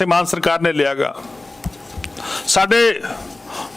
ਸਿੰਘ ਮਾਨ ਸਰਕਾਰ ਨੇ ਲਿਆਗਾ। ਸਾਡੇ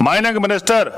ਮਾਈਨਿੰਗ ਮਿਨਿਸਟਰ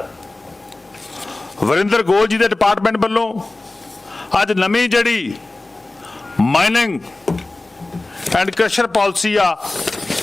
ਵਰਿੰਦਰ ਗੋਲ ਜੀ ਦੇ ਡਿਪਾਰਟਮੈਂਟ ਵੱਲੋਂ ਅੱਜ ਨਵੀਂ ਜਿਹੜੀ ਮਾਈਨਿੰਗ ਐਂਡ ਕ੍ਰਸ਼ਰ ਪਾਲਿਸੀ ਆ,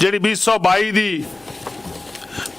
ਜਿਹੜੀ 2022 ਦੀ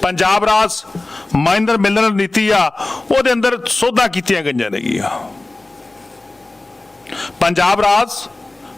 ਪੰਜਾਬ ਰਾਜ ਮਾਈਨਰ ਮਿਲਰ ਨੀਤੀ ਆ, ਉਹਦੇ ਅੰਦਰ ਸੋਧਾਂ ਕੀਤੀਆਂ ਗਈਆਂ ਨੇਗੀਆਂ। ਪੰਜਾਬ ਰਾਜ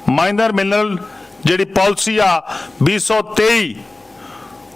ਮਾਈਨਰ ਮਿਨਰਲ ਜਿਹੜੀ ਪਾਲਿਸੀ ਆ 2023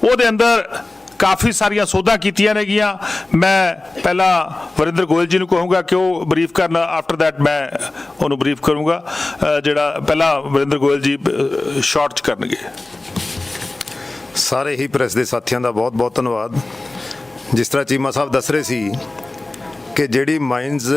ਉਹਦੇ ਅੰਦਰ ਕਾਫੀ ਸਾਰੀਆਂ ਸੋਧਾਂ ਕੀਤੀਆਂ ਨੇਗੀਆਂ। ਮੈਂ ਪਹਿਲਾਂ ਵਰਿੰਦਰ ਗੋਇਲ ਜੀ ਨੂੰ ਕਹੂੰਗਾ ਕਿ ਉਹ ਬਰੀਫ ਕਰਨ ਆਫਟਰ ਥੈਟ ਮੈਂ ਉਹਨੂੰ ਬਰੀਫ ਕਰੂੰਗਾ। ਜਿਹੜਾ ਪਹਿਲਾਂ ਵਰਿੰਦਰ ਗੋਇਲ ਜੀ ਸ਼ਾਰਟ ਚ ਕਰਨਗੇ। ਸਾਰੇ ਹੀ ਪ੍ਰੈਸ ਦੇ ਸਾਥੀਆਂ ਦਾ ਬਹੁਤ-ਬਹੁਤ ਧੰਨਵਾਦ। ਜਿਸ ਤਰ੍ਹਾਂ ਚੀਮਾ ਸਾਹਿਬ ਦੱਸ ਰਹੇ ਸੀ ਕਿ ਜਿਹੜੀ ਮਾਈਨਸ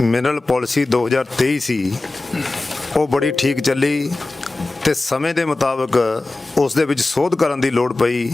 ਮਿਨਰਲ ਪਾਲਿਸੀ 2023 ਸੀ, ਉਹ ਬੜੀ ਠੀਕ ਚੱਲੀ। ਤੇ ਸਮੇਂ ਦੇ ਮੁਤਾਬਕ ਉਸ ਦੇ ਵਿੱਚ ਸੋਧ ਕਰਨ ਦੀ ਲੋੜ ਪਈ,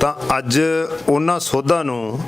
ਤਾਂ ਅੱਜ ਉਹਨਾਂ ਸੋਧਾਂ ਨੂੰ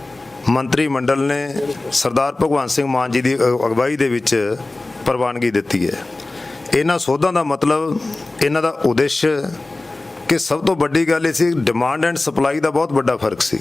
ਮੰਤਰੀ ਮੰਡਲ ਨੇ ਸਰਦਾਰ ਭਗਵੰਤ ਸਿੰਘ ਮਾਨ ਜੀ ਦੀ ਅ- ਅਗਵਾਈ ਦੇ ਵਿੱਚ ਪ੍ਰਵਾਨਗੀ ਦਿੱਤੀ ਹੈ। ਇਹਨਾਂ ਸੋਧਾਂ ਦਾ ਮਤਲਬ ਇਹਨਾਂ ਦਾ ਉਦੇਸ਼ ਕਿ ਸਭ ਤੋਂ ਵੱਡੀ ਗੱਲ ਇਹ ਸੀ ਡਿਮਾਂਡ ਐਂਡ ਸਪਲਾਈ ਦਾ ਬਹੁਤ ਵੱਡਾ ਫ਼ਰਕ ਸੀ।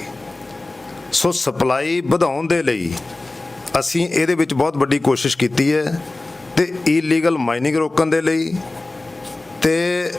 ਸੋ ਸਪਲਾਈ ਵਧਾਉਣ ਦੇ ਲਈ ਅਸੀਂ ਇਹਦੇ ਵਿੱਚ ਬਹੁਤ ਵੱਡੀ ਕੋਸ਼ਿਸ਼ ਕੀਤੀ ਹੈ ਤੇ ਇਲੀਗਲ ਮਾਈਨਿੰਗ ਰੋਕਣ ਦੇ ਲਈ ਤੇ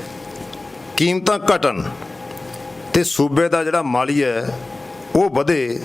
ਕੀਮਤਾਂ ਘਟਣ ਤੇ ਸੂਬੇ ਦਾ ਜਿਹੜਾ ਮਾਲੀ ਹੈ, ਉਹ ਵਧੇ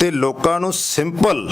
ਤੇ ਲੋਕਾਂ ਨੂੰ ਸਿੰਪਲ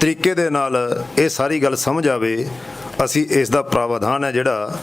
ਤਰੀਕੇ ਦੇ ਨਾਲ ਇਹ ਸਾਰੀ ਗੱਲ ਸਮਝ ਆਵੇ, ਅਸੀਂ ਇਸ ਦਾ ਪ੍ਰਾਵਧਾਨ ਹੈ ਜਿਹੜਾ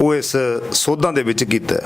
ਉਹ ਇਸ ਸੋਧਾਂ ਦੇ ਵਿੱਚ ਕੀਤਾ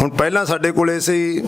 ਹੁਣ ਪਹਿਲਾਂ ਸਾਡੇ ਕੋਲੇ ਸੀ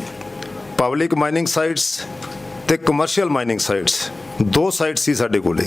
ਪਬਲਿਕ ਮਾਈਨਿੰਗ ਸਾਈਟਸ ਤੇ ਕਮਰਸ਼ੀਅਲ ਮਾਈਨਿੰਗ ਸਾਈਟਸ ਦੋ ਸਾਈਟਸ ਸੀ ਸਾਡੇ ਕੋਲੇ।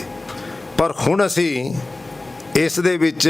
ਪਰ ਹੁਣ ਅਸੀਂ ਇਸ ਦੇ ਵਿੱਚ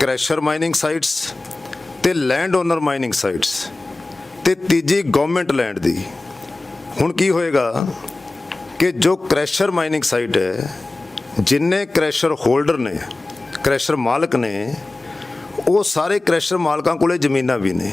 ਕ੍ਰੈਸ਼ਰ ਮਾਈਨਿੰਗ ਸਾਈਟਸ ਤੇ ਲੈਂਡ ਓਨਰ ਮਾਈਨਿੰਗ ਸਾਈਟਸ ਤੇ ਤੀਜੀ ਗਵਰਨਮੈਂਟ ਲੈਂਡ ਦੀ। ਹੁਣ ਕੀ ਹੋਏਗਾ ਕਿ ਜੋ ਕ੍ਰੈਸ਼ਰ ਮਾਈਨਿੰਗ ਸਾਈਟ ਹੈ, ਜਿੰਨੇ ਕ੍ਰੈਸ਼ਰ ਹੋਲਡਰ ਨੇ, ਕ੍ਰੈਸ਼ਰ ਮਾਲਕ ਨੇ, ਉਹ ਸਾਰੇ ਕ੍ਰੈਸ਼ਰ ਮਾਲਕਾਂ ਕੋਲੇ ਜ਼ਮੀਨਾਂ ਵੀ ਨੇ।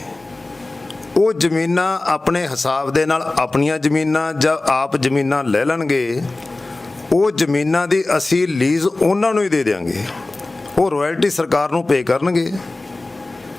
ਉਹ ਜ਼ਮੀਨਾਂ ਆਪਣੇ ਹਿਸਾਬ ਦੇ ਨਾਲ ਆਪਣੀਆਂ ਜ਼ਮੀਨਾਂ ਜਾਂ ਆਪ ਜ਼ਮੀਨਾਂ ਲੈ ਲੈਣਗੇ, ਉਹ ਜ਼ਮੀਨਾਂ ਦੀ ਅਸੀਂ ਲੀਜ਼ ਉਹਨਾਂ ਨੂੰ ਹੀ ਦੇ ਦੇਵਾਂਗੇ ਉਹ ਰਾਇਲਟੀ ਸਰਕਾਰ ਨੂੰ ਪੇ ਕਰਨਗੇ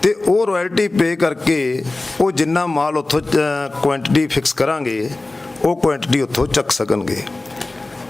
ਤੇ ਉਹ ਰਾਇਲਟੀ ਪੇ ਕਰਕੇ ਉਹ ਜਿੰਨਾ ਮਾਲ ਉੱਥੋਂ ਕੁਆਂਟੀਟੀ ਫਿਕਸ ਕਰਾਂਗੇ, ਉਹ ਕੁਆਂਟੀਟੀ ਉੱਥੋਂ ਚੱਕ ਸਕਣਗੇ।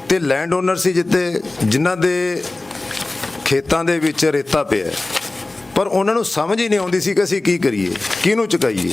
ਤੇ ਲੈਂਡ ਓਨਰ ਸੀ ਜਿੱਤੇ ਜਿਨ੍ਹਾਂ ਦੇ ਖੇਤਾਂ ਦੇ ਵਿੱਚ ਰੇਤਾ ਪਿਆ ਪਰ ਉਹਨਾਂ ਨੂੰ ਸਮਝ ਹੀ ਨਹੀਂ ਆਉਂਦੀ ਸੀ ਕਿ ਅਸੀਂ ਕੀ ਕਰੀਏ, ਕਿਹਨੂੰ ਚੁਕਾਈਏ।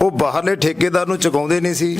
ਉਹ ਬਾਹਰਲੇ ਠੇਕੇਦਾਰ ਨੂੰ ਚੁਕਾਉਂਦੇ ਨਹੀਂ ਸੀ,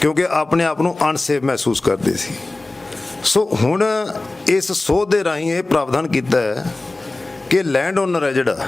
ਕਿਉਂਕਿ ਆਪਣੇ ਆਪ ਨੂੰ ਅਨਸੇਫ ਮਹਿਸੂਸ ਕਰਦੇ ਸੀ। ਸੋ ਹੁਣ ਇਸ ਸੋਧ ਦੇ ਰਾਹੀਂ ਇਹ ਪ੍ਰਾਵਧਾਨ ਕੀਤਾ ਹੈ ਕਿ ਲੈਂਡ ਓਨਰ ਹੈ ਜਿਹੜਾ,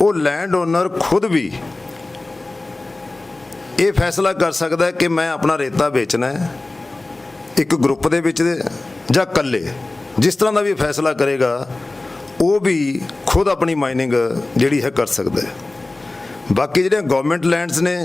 ਉਹ ਲੈਂਡ ਓਨਰ ਖੁਦ ਵੀ ਇਹ ਫੈਸਲਾ ਕਰ ਸਕਦਾ ਹੈ ਕਿ ਮੈਂ ਆਪਣਾ ਰੇਤਾ ਵੇਚਣਾ ਹੈ, ਇੱਕ ਗਰੁੱਪ ਦੇ ਵਿੱਚ ਜਾਂ ਇਕੱਲੇ। ਜਿਸ ਤਰ੍ਹਾਂ ਦਾ ਵੀ ਫੈਸਲਾ ਕਰੇਗਾ, ਉਹ ਵੀ ਖੁਦ ਆਪਣੀ ਮਾਈਨਿੰਗ ਜਿਹੜੀ ਹੈ ਕਰ ਸਕਦਾ ਹੈ। ਬਾਕੀ ਜਿਹੜੀਆਂ ਗਵਰਨਮੈਂਟ ਲੈਂਡਸ ਨੇ,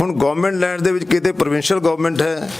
ਹੁਣ ਗਵਰਨਮੈਂਟ ਲੈਂਡ ਦੇ ਵਿੱਚ ਕਿਤੇ ਪ੍ਰੋਵਿੰਸ਼ੀਅਲ ਗਵਰਨਮੈਂਟ ਹੈ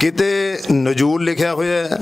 ਕਿਤੇ ਨਜੂਲ ਲਿਖਿਆ ਹੋਇਆ ਹੈ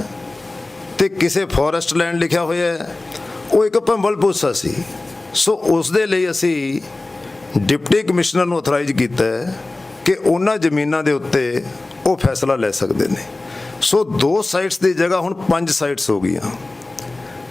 ਤੇ ਕਿਸੇ ਫੋਰੈਸਟ ਲੈਂਡ ਲਿਖਿਆ ਹੋਇਆ ਹੈ, ਉਹ ਇੱਕ ਭੰਬਲ ਭੂਸਾ ਸੀ। ਸੋ ਉਸ ਦੇ ਲਈ ਅਸੀਂ ਡਿਪਟੀ ਕਮਿਸ਼ਨਰ ਨੂੰ ਅਥਰਾਈਜ਼ ਕੀਤਾ ਹੈ ਕਿ ਉਹਨਾਂ ਜ਼ਮੀਨਾਂ ਦੇ ਉੱਤੇ ਉਹ ਫੈਸਲਾ ਲੈ ਸਕਦੇ ਨੇ। ਸੋ ਦੋ ਸਾਈਟਸ ਦੀ ਜਗ੍ਹਾ ਹੁਣ ਪੰਜ ਸਾਈਟਸ ਹੋ ਗਈਆਂ।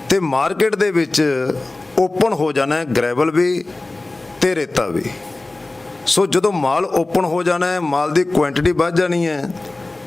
ਤੇ ਮਾਰਕੀਟ ਦੇ ਵਿੱਚ ਓਪਨ ਹੋ ਜਾਣਾ ਹੈ ਗ੍ਰੈਵਲ ਵੀ ਤੇ ਰੇਤਾ ਵੀ। ਸੋ ਜਦੋਂ ਮਾਲ ਓਪਨ ਹੋ ਜਾਣਾ ਹੈ, ਮਾਲ ਦੀ ਕੁਆਂਟੀਟੀ ਵੱਧ ਜਾਣੀ ਹੈ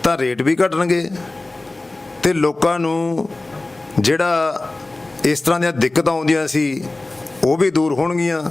ਤਾਂ ਰੇਟ ਵੀ ਘਟਣਗੇ ਤੇ ਲੋਕਾਂ ਨੂੰ ਜਿਹੜਾ ਇਸ ਤਰ੍ਹਾਂ ਦੀਆਂ ਦਿੱਕਤਾਂ ਆਉਂਦੀਆਂ ਸੀ, ਉਹ ਵੀ ਦੂਰ ਹੋਣਗੀਆਂ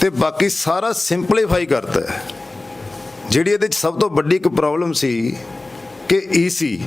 ਤੇ ਬਾਕੀ ਸਾਰਾ ਸਿੰਪਲੀਫਾਈ ਕਰਤਾ ਹੈ। ਜਿਹੜੀ ਇਹਦੇ ਵਿੱਚ ਸਭ ਤੋਂ ਵੱਡੀ ਇੱਕ ਪ੍ਰੋਬਲਮ ਸੀ ਕਿ ਈਸੀ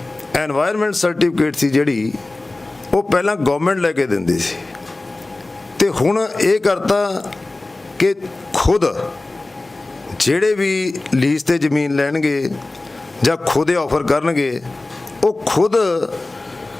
এনवायरमेंट ਸਰਟੀਫਿਕੇਟ ਸੀ ਜਿਹੜੀ, ਉਹ ਪਹਿਲਾਂ ਗਵਰਨਮੈਂਟ ਲੈ ਕੇ ਦਿੰਦੀ ਸੀ। ਤੇ ਹੁਣ ਇਹ ਕਰਤਾ ਕਿ ਖੁਦ ਜਿਹੜੇ ਵੀ ਲੀਜ਼ ਤੇ ਜ਼ਮੀਨ ਲੈਣਗੇ ਜਾਂ ਖੁਦ ਹੀ ਆਫਰ ਕਰਨਗੇ, ਉਹ ਖੁਦ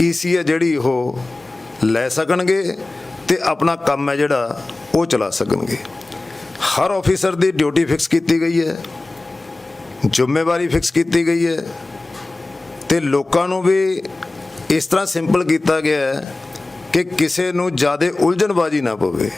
ਈਸੀ ਹੈ ਜਿਹੜੀ ਉਹ ਲੈ ਸਕਣਗੇ ਤੇ ਆਪਣਾ ਕੰਮ ਹੈ ਜਿਹੜਾ ਉਹ ਚਲਾ ਸਕਣਗੇ। ਹਰ ਆਫੀਸਰ ਦੀ ਡਿਊਟੀ ਫਿਕਸ ਕੀਤੀ ਗਈ ਹੈ, ਜ਼ਿੰਮੇਵਾਰੀ ਫਿਕਸ ਕੀਤੀ ਗਈ ਹੈ ਤੇ ਲੋਕਾਂ ਨੂੰ ਵੀ ਇਸ ਤਰ੍ਹਾਂ ਸਿੰਪਲ ਕੀਤਾ ਗਿਆ ਹੈ ਕਿ ਕਿਸੇ ਨੂੰ ਜ਼ਿਆਦਾ ਉਲਝਣਬਾਜ਼ੀ ਨਾ ਪਵੇ।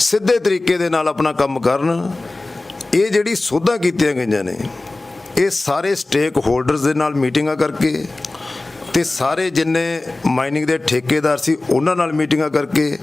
ਸਿੱਧੇ ਤਰੀਕੇ ਦੇ ਨਾਲ ਆਪਣਾ ਕੰਮ ਕਰਨ, ਇਹ ਜਿਹੜੀ ਸੋਧਾਂ ਕੀਤੀਆਂ ਗਈਆਂ ਨੇ ਇਹ ਸਾਰੇ ਸਟੇਕ ਹੋਲਡਰਸ ਦੇ ਨਾਲ ਮੀਟਿੰਗਾਂ ਕਰਕੇ ਤੇ ਸਾਰੇ ਜਿੰਨੇ ਮਾਈਨਿੰਗ ਦੇ ਠੇਕੇਦਾਰ ਸੀ, ਉਹਨਾਂ ਨਾਲ ਮੀਟਿੰਗਾਂ ਕਰਕੇ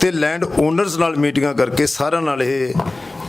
ਤੇ ਲੈਂਡ ਓਨਰਸ ਨਾਲ ਮੀਟਿੰਗਾਂ ਕਰਕੇ ਸਾਰਿਆਂ ਨਾਲ ਇਹ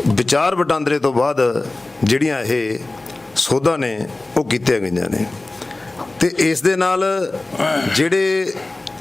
ਵਿਚਾਰ ਵਟਾਂਦਰੇ ਤੋਂ ਬਾਅਦ ਜਿਹੜੀਆਂ ਇਹ ਸੋਧਾਂ ਨੇ, ਉਹ ਕੀਤੀਆਂ ਗਈਆਂ ਨੇ। ਤੇ ਇਸ ਦੇ ਨਾਲ ਜਿਹੜੇ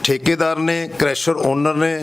ਠੇਕੇਦਾਰ ਨੇ ਕ੍ਰੈਸ਼ਰ ਓਨਰ ਨੇ,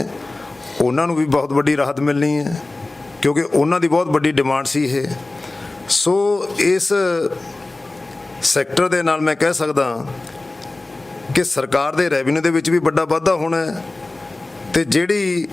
ਉਹਨਾਂ ਨੂੰ ਵੀ ਬਹੁਤ ਵੱਡੀ ਰਾਹਤ ਮਿਲਣੀ ਹੈ, ਕਿਉਂਕਿ ਉਹਨਾਂ ਦੀ ਬਹੁਤ ਵੱਡੀ ਡਿਮਾਂਡ ਸੀ ਇਹ। ਸੋ ਇਸ ਸੈਕਟਰ ਦੇ ਨਾਲ ਮੈਂ ਕਹਿ ਸਕਦਾ ਕਿ ਸਰਕਾਰ ਦੇ ਰੈਵਨਿਊ ਦੇ ਵਿੱਚ ਵੀ ਵੱਡਾ ਵਾਧਾ ਹੋਣਾ ਹੈ ਤੇ ਜਿਹੜੀ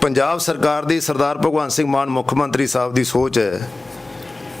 ਪੰਜਾਬ ਸਰਕਾਰ ਦੀ ਸਰਦਾਰ ਭਗਵੰਤ ਸਿੰਘ ਮਾਨ ਮੁੱਖ ਮੰਤਰੀ ਸਾਹਿਬ ਦੀ ਸੋਚ ਹੈ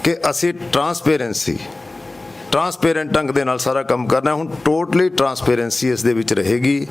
ਕਿ ਅਸੀਂ ਟਰਾਂਸਪੇਰੈਂਸੀ ਟਰਾਂਸਪੇਰੈਂਟ ਢੰਗ ਦੇ ਨਾਲ ਸਾਰਾ ਕੰਮ ਕਰਨਾ ਹੁਣ ਟੋਟਲੀ ਟਰਾਂਸਪੇਰੈਂਸੀ ਇਸ ਦੇ ਵਿੱਚ ਰਹੇਗੀ।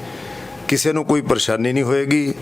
ਕਿਸੇ ਨੂੰ ਕੋਈ ਪਰੇਸ਼ਾਨੀ ਨਹੀਂ ਹੋਏਗੀ।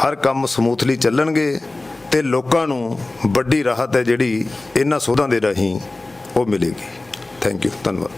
ਹਰ ਕੰਮ ਸਮੂਥਲੀ ਚੱਲਣਗੇ। ਤੇ ਲੋਕਾਂ ਨੂੰ ਵੱਡੀ ਰਾਹਤ ਹੈ ਜਿਹੜੀ ਇਹਨਾਂ ਸੋਧਾਂ ਦੇ ਰਾਹੀਂ ਉਹ ਮਿਲੇਗੀ। ਥੈਂਕ ਯੂ ਧੰਨਵਾਦ।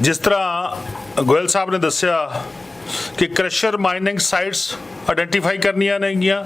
ਜਿਸ ਤਰ੍ਹਾਂ ਗੋਇਲ ਸਾਹਿਬ ਨੇ ਦੱਸਿਆ ਕਿ ਕ੍ਰਸ਼ਰ ਮਾਈਨਿੰਗ ਸਾਈਟਸ ਆਇਡੈਂਟੀਫਾਈ ਕਰਨੀਆਂ ਨੇਗੀਆਂ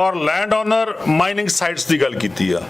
ਔਰ ਲੈਂਡ ਓਨਰ ਮਾਈਨਿੰਗ ਸਾਈਟਸ ਦੀ ਗੱਲ ਕੀਤੀ ਆ।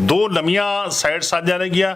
ਦੋ ਨਵੀਆਂ ਸਾਈਟਸ ਆ ਜਾਣਗੀਆਂ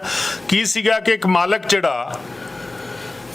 ਕੀ ਸੀਗਾ ਕਿ ਇੱਕ ਮਾਲਕ ਜਿਹੜਾ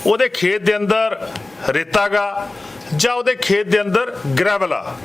ਉਹਦੇ ਖੇਤ ਦੇ ਅੰਦਰ ਰੇਤਾਗਾ ਜਾਂ ਉਹਦੇ ਖੇਤ ਦੇ ਅੰਦਰ ਗ੍ਰੈਵਲ ਆ।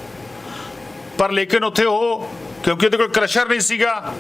ਪਰ ਲੇਕਿਨ ਉੱਥੇ ਉਹ ਕਿਉਂਕਿ ਉਹਦੇ ਕੋਲ ਕ੍ਰਸ਼ਰ ਨਹੀਂ ਸੀਗਾ।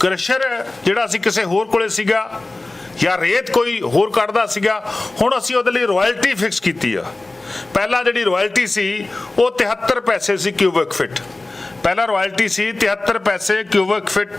ਕ੍ਰਸ਼ਰ ਜਿਹੜਾ ਸੀ ਕਿਸੇ ਹੋਰ ਕੋਲੇ ਸੀਗਾ ਜਾਂ ਰੇਤ ਕੋਈ ਹੋਰ ਕੱਢਦਾ ਸੀਗਾ ਹੁਣ ਅਸੀਂ ਉਹਦੇ ਲਈ ਰਾਇਲਟੀ ਫਿਕਸ ਕੀਤੀ ਆ। ਪਹਿਲਾਂ ਜਿਹੜੀ ਰਾਇਲਟੀ ਸੀ ਉਹ 73 ਪੈਸੇ ਸੀ ਕਿਊਬਿਕ ਫਿਟ ਪਹਿਲਾਂ ਰਾਇਲਟੀ ਸੀ 73 ਪੈਸੇ ਕਿਊਬਿਕ ਫਿਟ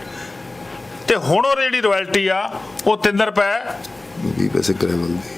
ਤੇ ਹੁਣ ਉਹ ਜਿਹੜੀ ਰਾਇਲਟੀ ਆ ਉਹ 3 ਰੁਪਏ 20 ਪੈਸੇ ਗ੍ਰੈਵਲ ਦੀ।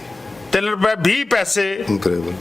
3 ਰੁਪਏ 20 ਪੈਸੇ ਗ੍ਰੈਵਲ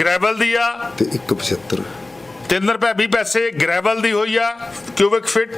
ਗ੍ਰੈਵਲ ਦੀ ਆ। ਤੇ 175 3 ਰੁਪਏ 20 ਪੈਸੇ ਗ੍ਰੈਵਲ ਦੀ ਹੋਈ ਆ ਕਿਊਬਿਕ ਫਿਟ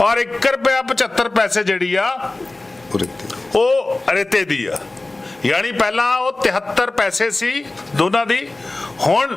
ਔਰ 1 ਰੁਪਿਆ 75 ਪੈਸੇ ਜਿਹੜੀ ਆ, ਉਹ ਰੇਤੇ ਦੀ ਆ। ਯਾਨੀ ਪਹਿਲਾਂ ਉਹ 73 ਪੈਸੇ ਸੀ ਦੋਨਾਂ ਦੀ, ਹੁਣ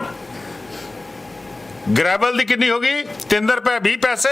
ਗ੍ਰੈਵਲ ਦੀ ਕਿੰਨੀ ਹੋ ਗਈ? 3 ਰੁਪਏ 20 ਪੈਸੇ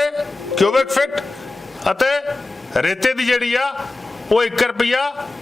ਕਿਊਬਿਕ ਫਿਟ ਅਤੇ ਰੇਤੇ ਦੀ ਜਿਹੜੀ ਆ, ਉਹ 1 ਰੁਪਿਆ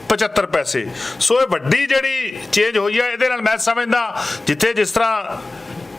75 ਪੈਸੇ। ਸੋ ਇਹ ਵੱਡੀ ਜਿਹੜੀ ਚੇਂਜ ਹੋਈ ਆ, ਇਹਦੇ ਨਾਲ ਮੈਂ ਸਮਝਦਾ, ਜਿੱਥੇ ਜਿਸ ਤਰ੍ਹਾਂ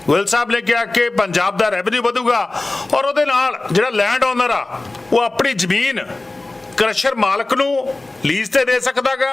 ਗੋਇਲ ਸਾਹਿਬ ਨੇ ਕਿਹਾ ਕਿ ਪੰਜਾਬ ਦਾ ਰੈਵਨਿਊ ਵਧੂਗਾ ਔਰ ਉਹਦੇ ਨਾਲ ਜਿਹੜਾ ਲੈਂਡ ਓਨਰ ਆ, ਉਹ ਆਪਣੀ ਜ਼ਮੀਨ ਕ੍ਰਸ਼ਰ ਮਾਲਕ ਨੂੰ ਲੀਜ਼ ਤੇ ਦੇ ਸਕਦਾਗਾ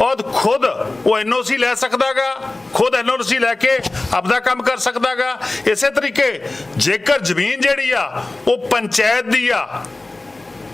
ਔਰ ਖੁਦ ਉਹ ਐਨਓਸੀ ਲੈ ਸਕਦਾਗਾ, ਖੁਦ ਐਨਓਸੀ ਲੈ ਕੇ ਆਪਦਾ ਕੰਮ ਕਰ ਸਕਦਾਗਾ। ਇਸੇ ਤਰੀਕੇ ਜੇਕਰ ਜ਼ਮੀਨ ਜਿਹੜੀ ਆ, ਉਹ ਪੰਚਾਇਤ ਦੀ ਆ,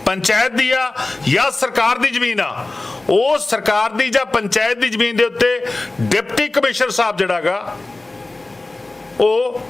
ਪੰਚਾਇਤ ਦੀ ਆ ਜਾਂ ਸਰਕਾਰ ਦੀ ਜ਼ਮੀਨ ਆ, ਉਹ ਸਰਕਾਰ ਦੀ ਜਾਂ ਪੰਚਾਇਤ ਦੀ ਜ਼ਮੀਨ ਦੇ ਉੱਤੇ ਡਿਪਟੀ ਕਮਿਸ਼ਨਰ ਸਾਹਿਬ ਜਿਹੜਾਗਾ ਉਹ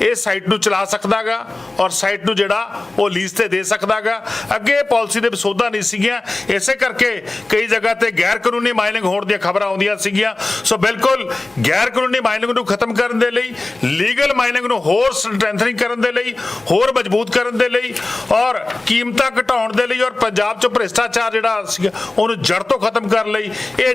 ਇਹ ਸਾਈਟ ਨੂੰ ਚਲਾ ਸਕਦਾਗਾ ਔਰ ਸਾਈਟ ਨੂੰ ਜਿਹੜਾ ਉਹ ਲੀਜ਼ ਤੇ ਦੇ ਸਕਦਾਗਾ। ਅੱਗੇ ਪਾਲਿਸੀ ਦੇ ਵਿਸੋਧਾਂ ਨਹੀਂ ਸੀਗੀਆਂ। ਇਸੇ ਕਰਕੇ ਕਈ ਜਗ੍ਹਾ ਤੇ ਗੈਰ ਕਾਨੂੰਨੀ ਮਾਈਨਿੰਗ ਹੋਣ ਦੀਆਂ ਖਬਰਾਂ ਆਉਂਦੀਆਂ ਸੀਗੀਆਂ। ਸੋ ਬਿਲਕੁਲ ਗੈਰ ਕਾਨੂੰਨੀ ਮਾਈਨਿੰਗ ਨੂੰ ਖਤਮ ਕਰਨ ਦੇ ਲਈ ਲੀਗਲ ਮਾਈਨਿੰਗ ਨੂੰ ਹੋਰ ਸਟਰੈਂਥਨਿੰਗ ਕਰਨ ਦੇ ਲਈ, ਹੋਰ ਮਜ਼ਬੂਤ ਕਰਨ ਦੇ ਲਈ ਔਰ ਕੀਮਤਾਂ ਘਟਾਉਣ ਦੇ ਲਈ ਔਰ ਪੰਜਾਬ 'ਚ ਭ੍ਰਿਸ਼ਟਾਚਾਰ ਜਿਹੜਾ ਸੀਗਾ, ਉਹਨੂੰ ਜੜ ਤੋਂ ਖਤਮ ਕਰਨ ਲਈ ਇਹ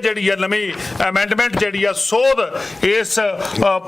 ਜਿਹੜੀ ਆ ਨਵੀਂ ਅਮੈਂਡਮੈਂਟ ਜਿਹੜੀ ਆ ਸੋਧ ਇਸ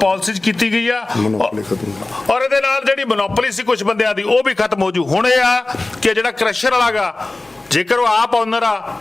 ਪਾਲਿਸੀ 'ਚ ਕੀਤੀ ਗਈ ਆ। ਔਰ ਇਹਦੇ ਨਾਲ ਜਿਹੜੀ ਮੋਨੋਪੋਲੀ ਸੀ ਕੁਝ ਬੰਦਿਆਂ ਦੀ, ਉਹ ਵੀ ਖਤਮ ਹੋ ਜੂ। ਹੁਣ ਇਹ ਆ ਕਿ ਜਿਹੜਾ ਕ੍ਰਸ਼ਰ ਵਾਲਾਗਾ ਜੇਕਰ ਉਹ ਆਪ ਓਨਰ ਆ,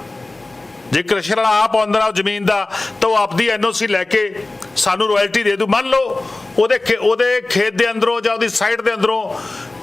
ਜੇ ਕ੍ਰਸ਼ਰ ਵਾਲਾ ਆਪ ਓਨਰ ਆ ਜ਼ਮੀਨ ਦਾ, ਤਾਂ ਉਹ ਆਪਦੀ ਐਨਓਸੀ ਲੈ ਕੇ ਸਾਨੂੰ ਰਾਇਲਟੀ ਦੇ ਦੂ। ਮੰਨ ਲਓ, ਉਹਦੇ ਉਹਦੇ ਖੇਤ ਦੇ ਅੰਦਰੋਂ ਜਾਂ ਉਹਦੀ ਸਾਈਡ ਦੇ ਅੰਦਰੋਂ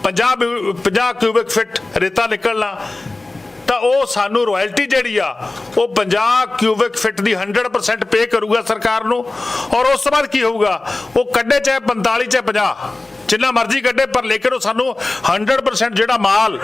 50 50 ਕਿਊਬਿਕ ਫਿਟ ਰੇਤਾ ਨਿਕਲਣਾ, ਤਾਂ ਉਹ ਸਾਨੂੰ ਰਾਇਲਟੀ ਜਿਹੜੀ ਆ, ਉਹ 50 ਕਿਊਬਿਕ ਫਿਟ ਦੀ 100% ਪੇ ਕਰੂਗਾ ਸਰਕਾਰ ਨੂੰ। ਔਰ ਉਸ ਤੋਂ ਬਾਅਦ ਕੀ ਹੋਊਗਾ? ਉਹ ਕੱਢੇ ਚਾਹੇ 45 ਚਾਹੇ 50 ਜਿੰਨਾ ਮਰਜ਼ੀ ਕੱਢੇ, ਪਰ ਲੇਕਿਨ ਉਹ ਸਾਨੂੰ 100% ਜਿਹੜਾ ਮਾਲ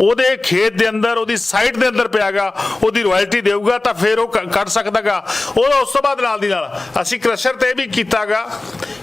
ਉਹਦੇ ਖੇਤ ਦੇ ਅੰਦਰ, ਉਹਦੀ ਸਾਈਟ ਦੇ ਅੰਦਰ ਪਿਆਗਾ, ਉਹਦੀ ਰਾਇਲਟੀ ਦੇਊਗਾ, ਤਾਂ ਫਿਰ ਉਹ ਕੱਢ ਸਕਦਾਗਾ। ਉਹ ਉਸ ਤੋਂ ਬਾਅਦ ਨਾਲ ਦੀ ਨਾਲ, ਅਸੀਂ ਕ੍ਰਸ਼ਰ ਤੇ ਵੀ ਕੀਤਾਗਾ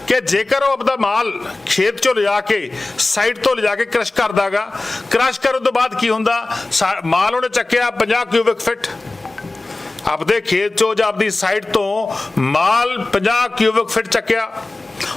ਕਿ ਜੇਕਰ ਉਹ ਆਪਦਾ ਮਾਲ ਖੇਤ ਚੋਂ ਲਿਜਾ ਕੇ ਸਾਈਟ ਤੋਂ ਲਿਜਾ ਕੇ ਕ੍ਰਸ਼ ਕਰਦਾਗਾ ਕ੍ਰਸ਼ ਕਰਨ ਤੋਂ ਬਾਅਦ ਕੀ ਹੁੰਦਾ? ਮਾਲ ਉਹਨੇ ਚੱਕਿਆ 50 ਕਿਊਬਿਕ ਫਿਟ ਆਪਦੇ ਖੇਤ ਚੋਂ ਜਾਂ ਆਪਦੀ ਸਾਈਟ ਤੋਂ ਮਾਲ 50 ਕਿਊਬਿਕ ਫਿਟ ਚੱਕਿਆ।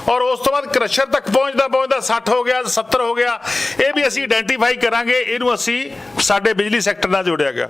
ਔਰ ਉਸ ਤੋਂ ਬਾਅਦ ਕ੍ਰਸ਼ਰ ਤੱਕ ਪਹੁੰਚਦਾ ਪਹੁੰਚਦਾ 60 ਹੋ ਗਿਆ 70 ਹੋ ਗਿਆ। ਇਹ ਵੀ ਅਸੀਂ ਆਇਡੈਂਟੀਫਾਈ ਕਰਾਂਗੇ, ਇਹਨੂੰ ਅਸੀਂ ਸਾਡੇ ਬਿਜਲੀ ਸੈਕਟਰ ਨਾਲ ਜੋੜਿਆ ਗਿਆ।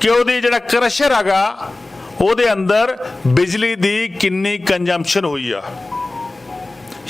ਕਿ ਉਹਦੀ ਜਿਹੜਾ ਕ੍ਰਸ਼ਰ ਹੈਗਾ, ਉਹਦੇ ਅੰਦਰ ਬਿਜਲੀ ਦੀ ਕਿੰਨੀ ਕੰਜੰਪਸ਼ਨ ਹੋਈ ਆ।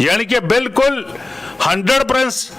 ਯਾਨੀ ਕਿ ਬਿਲਕੁਲ 100%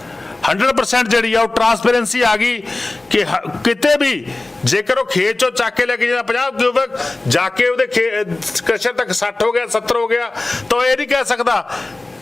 100% ਜਿਹੜੀ ਆ, ਉਹ ਟਰਾਂਸਪੇਰੈਂਸੀ ਆ ਗਈ ਕਿ ਕਿਤੇ ਵੀ ਜੇਕਰ ਉਹ ਖੇਤ ਚੋਂ ਚੱਕ ਕੇ ਲੈ ਕੇ ਜਾਂਦਾ 50 ਯੁਵਕ ਜਾ ਕੇ ਉਹਦੇ ਕ੍ਰਸ਼ਰ ਤੱਕ 60 ਹੋ ਗਿਆ 70 ਹੋ ਗਿਆ, ਤਾਂ ਉਹ ਇਹ ਨਹੀਂ ਕਹਿ ਸਕਦਾ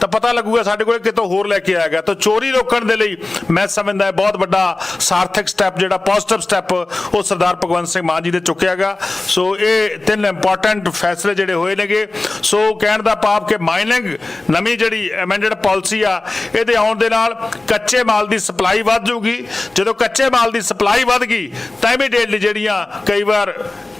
ਤਾਂ ਪਤਾ ਲੱਗੂਗਾ ਸਾਡੇ ਕੋਲ ਕਿਤੋਂ ਹੋਰ ਲੈ ਕੇ ਆਏਗਾ ਤਾਂ ਚੋਰੀ ਰੋਕਣ ਦੇ ਲਈ ਮੈਂ ਸਮਝਦਾ ਇਹ ਬਹੁਤ ਵੱਡਾ ਸਾਰਥਕ ਸਟੈਪ ਜਿਹੜਾ ਪੋਜ਼ਿਟਿਵ ਸਟੈਪ ਉਹ ਸਰਦਾਰ ਭਗਵੰਤ ਸਿੰਘ ਮਾਨ ਜੀ ਨੇ ਗਿਆ ਸੋ ਇਹ ਤਿੰਨ ਇੰਪੋਰਟੈਂਟ ਫੈਸਲੇ ਜਿਹੜੇ ਹੋਏ ਨੇਗੇ। ਸੋ ਕਹਿਣ ਦਾ ਪਾਪ ਕਿ ਮਾਈਨਿੰਗ ਨਵੀਂ ਜਿਹੜੀ ਐਮੈਂਡਡ ਪਾਲਿਸੀ ਆ, ਇਹਦੇ ਆਉਣ ਦੇ ਨਾਲ ਕੱਚੇ ਮਾਲ ਦੀ ਸਪਲਾਈ ਵੱਧ ਜੂਗੀ ਜਦੋਂ ਕੱਚੇ ਮਾਲ ਦੀ ਸਪਲਾਈ ਵੱਧ ਗਈ, ਤਾਂ ਇਮੀਡੀਏਟਲੀ ਜਿਹੜੀਆਂ ਕਈ ਵਾਰ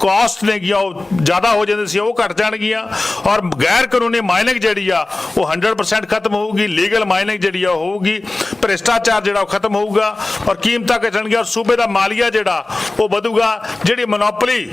ਕਾਸਟ ਨੇਗੀਆਂ ਉਹ ਜ਼ਿਆਦਾ ਹੋ ਜਾਂਦੇ ਸੀ ਉਹ ਘਟ ਜਾਣਗੀਆਂ। ਔਰ ਗੈਰ ਕਾਨੂੰਨੀ ਮਾਈਨਿੰਗ ਜਿਹੜੀ ਆ ਉਹ 100% ਖਤਮ ਹੋਊਗੀ ਲੀਗਲ ਮਾਈਨਿੰਗ ਜਿਹੜੀ ਆ ਹੋਊਗੀ ਭ੍ਰਿਸ਼ਟਾਚਾਰ ਜਿਹੜਾ ਉਹ ਖਤਮ ਹੋਊਗਾ ਔਰ ਕੀਮਤਾਂ ਘਟਣਗੀਆਂ ਔਰ ਸੂਬੇ ਦਾ ਮਾਲੀਆ ਜਿਹੜਾ ਉਹ ਵਧੂਗਾ। ਜਿਹੜੀ ਮੋਨੋਪੋਲੀ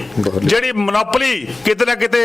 ਜਿਹੜੀ ਮੋਨੋਪੋਲੀ ਕਿਤੇ ਨਾ ਕਿਤੇ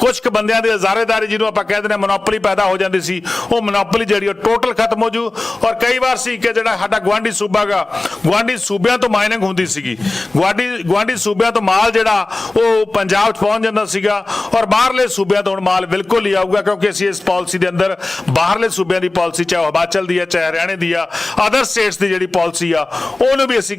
ਕੁਝ ਕੁ ਬੰਦਿਆਂ ਦੀ ਹਜ਼ਾਰੇਦਾਰੀ ਜਿਹਨੂੰ ਆਪਾਂ ਕਹਿੰਦੇ ਨੇ ਮੋਨੋਪੋਲੀ ਪੈਦਾ ਹੋ ਜਾਂਦੀ ਸੀ ਉਹ ਮੋਨੋਪੋਲੀ ਜਿਹੜੀ ਉਹ ਟੋਟਲ ਖਤਮ ਹੋ ਜੂ। ਔਰ ਕਈ ਵਾਰ ਸੀ ਕਿ ਜਿਹੜਾ ਸਾਡਾ ਗਵਾਂਢੀ ਸੂਬਾ ਗਾ ਗਵਾਂਢੀ ਸੂਬਿਆਂ ਤੋਂ ਮਾਈਨਿੰਗ ਹੁੰਦੀ ਸੀਗੀ। ਗਵਾਂਢੀ ਗਵਾਂਢੀ ਸੂਬਿਆਂ ਤੋਂ ਮਾਲ ਜਿਹੜਾ ਉਹ ਪੰਜਾਬ 'ਚ ਪਹੁੰਚ ਜਾਂਦਾ ਸੀਗਾ ਔਰ ਬਾਹਰਲੇ ਸੂਬਿਆਂ ਤੋਂ ਹੁਣ ਮਾਲ ਬਿਲਕੁਲ ਹੀ ਆਊਗਾ ਕਿਉਂਕਿ ਅਸੀਂ ਇਸ ਪਾਲਿਸੀ ਦੇ ਅੰਦਰ ਬਾਹਰਲੇ ਸੂਬਿਆਂ ਦੀ ਪਾਲਿਸੀ, ਚਾਹੇ ਹਿਮਾਚਲ ਦੀ ਹੈ ਚਾਹੇ ਹਰਿਆਣੇ ਦੀ ਆ ਅਦਰ ਸਟੇਟਸ ਦੀ ਜਿਹੜੀ ਪਾਲਿਸੀ ਆ, ਉਹਨੂੰ ਵੀ ਅਸੀਂ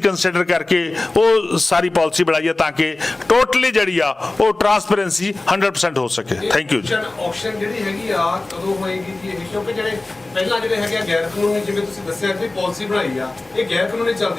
ਕੰਸੀਡਰ ਕਰਕੇ ਉਹ ਸਾਰੀ ਪਾਲਿਸੀ ਬਣਾਈ ਹੈ ਤਾਂ ਕਿ ਟੋਟਲੀ ਜਿਹੜੀ ਆ, ਉਹ ਟਰਾਂਸਪੇਰੈਂਸੀ 100% ਹੋ ਸਕੇ। ਥੈਂਕ ਯੂ ਜੀ। ਆਪਸ਼ਨ ਜਿਹੜੀ ਹੈਗੀ ਆ, ਕਦੋਂ ਹੋਏਗੀ ਜੀ ਇਹ? ਕਿਉਂਕਿ ਜਿਹੜੇ ਪਹਿਲਾਂ ਜਿਹੜੇ ਹੈਗੇ ਗੈਰ ਕਾਨੂੰਨੀ ਜਿਵੇਂ ਤੁਸੀਂ ਦੱਸਿਆ ਕਿ ਪਾਲਿਸੀ ਬਣਾਈ ਆ, ਇਹ ਗੈਰ ਕਾਨੂੰਨੀ ਚੱਲਦੀ